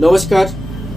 নমস্কার,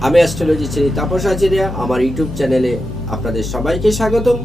আমি অ্যাস্ট্রোলজি শ্রী তাপস আচার্যা, আমার ইউটিউব চ্যানেলে আপনাদের সবাইকে স্বাগতম।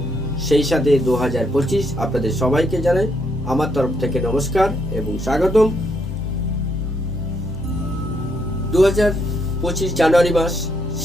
সেই সাথে দু হাজার পঁচিশ আপনাদের সবাইকে জানাই আমার তরফ থেকে নমস্কার এবং স্বাগতম। দু হাজার পঁচিশ জানুয়ারি মাস,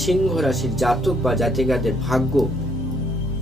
সিংহ রাশির জাতক বা জাতিকাদের ভাগ্য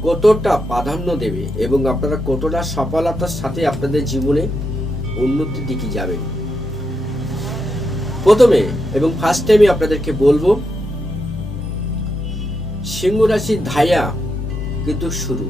কতটা প্রাধান্য দেবে এবং আপনারা কতটা সফলতার সাথে আপনাদের জীবনে উন্নতির দিকে যাবেন? প্রথমে এবং ফার্স্ট টাইমে আপনাদেরকে বলব, সিংহ রাশির ধায়া কিন্তু শুরু।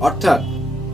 অর্থাৎ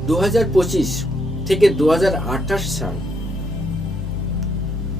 দু হাজার পঁচিশ থেকে দু হাজার আঠাশ সাল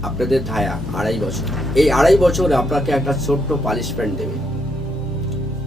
আপনাদের ধায়া আড়াই বছর। এই আড়াই বছর আপনাকে একটা ছোট্ট পালিশমেন্ট দেবে।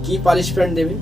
কি পালিশমেন্ট দেবে?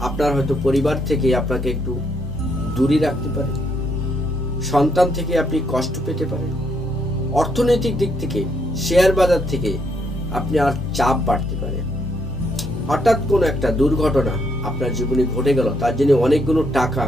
আপনার হয়তো পরিবার থেকে আপনাকে একটু দূরে রাখতে পারে। সন্তান থেকে আপনি কষ্ট পেতে পারেন। অর্থনৈতিক দিক থেকে শেয়ার বাজার থেকে আপনি আর চাপ বাড়তে পারে হঠাৎ কোনো একটা দুর্ঘটনা আপনার জীবনে ঘটে গেল, তার জন্য অনেকগুলো টাকা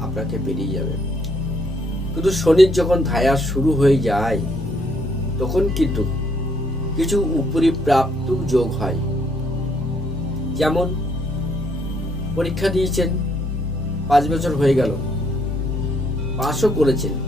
আপনাকে বেরিয়ে যাবে। কিন্তু শনির যখন ধায়া শুরু হয়ে যায়, তখন কিন্তু কিছু উপরি প্রাপ্ত যোগ হয়। যেমন, পরীক্ষা দিয়েছেন, পাঁচ বছর হয়ে গেল পাশও করেছেন।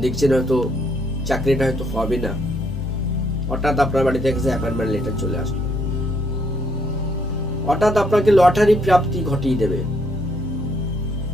দেখছেন হয়তো, চাকরিটা হয়তো হবে না। হঠাৎ আপনার বাড়িতে কাছে অ্যাপয়েন্টমেন্ট লেটার চলে আসলো। হঠাৎ আপনাকে লটারি প্রাপ্তি ঘটিয়ে দেবে।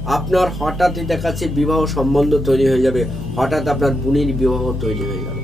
আপনার হঠাৎই দেখাচ্ছে বিবাহ সম্বন্ধ তৈরি হয়ে যাবে। হঠাৎ আপনার বোনের বিবাহ তৈরি হয়ে গেল।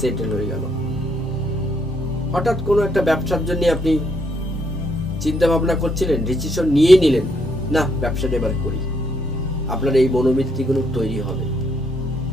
সেটেল হয়ে গেল। হঠাৎ কোনো একটা ব্যবসার জন্য আপনি চিন্তা ভাবনা করছিলেন ডিসিশন নিয়ে নিলেন। না, ব্যবসাটা এবার করি। আপনার এই মনোবৃত্তিগুলো তৈরি হবে।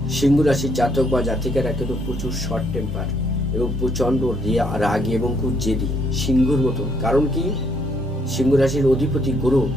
সিংহ রাশির জাতক বা জাতিকারা কিন্তু প্রচুর শর্ট টেম্পার এবং প্রচণ্ড রাগী এবং খুব জেদি সিংহর মতন কারণ কি? সিংহ রাশির অধিপতি গুরু,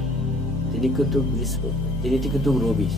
তিনি কিন্তু বৃহস্পতি তিনি কিন্তু রবি।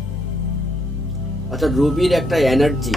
অর্থাৎ রবির একটা এনার্জি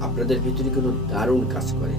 আপনাদের ভিতরে কিন্তু দারুণ কাজ করে।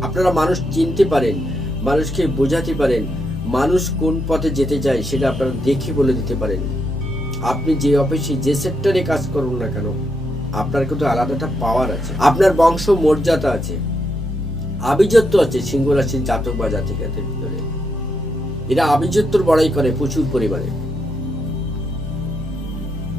আপনারা মানুষ চিনতে পারেন, মানুষকে বোঝাতে পারেন, মানুষ কোন পথে যেতে চায় সেটা আপনারা দেখে বলে দিতে পারেন। আপনি যে অফিসে যে সেক্টরে কাজ করুন না কেন আপনার কিন্তু আলাদা একটা পাওয়ার আছে। আপনার বংশ মর্যাদা আছে। আভিজাত্য আছে সিংহ রাশির জাতক বা জাতিকাদের ভিতরে। এরা আভিজাত্যর বড়াই করে প্রচুর পরিমাণে।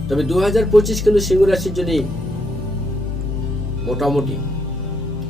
তবে দু হাজার পঁচিশ কিন্তু সিংহ রাশির জন্য মোটামুটি।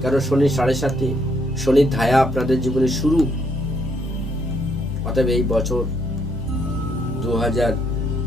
কারণ শনি সাড়ে সাতে শনির ধায়া আপনাদের জীবনে শুরু। অতএব এই বছর দু হাজার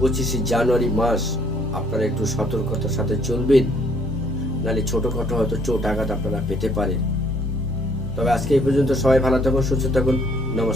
পঁচিশে জানুয়ারি মাস আপনারা একটু সতর্কতার সাথে চলবেন। নাহলে ছোটোখাটো হয়তো চোট আঘাত আপনারা পেতে পারেন। তবে আজকে এই পর্যন্ত সবাই ভালো থাকুন, সুস্থ থাকুন।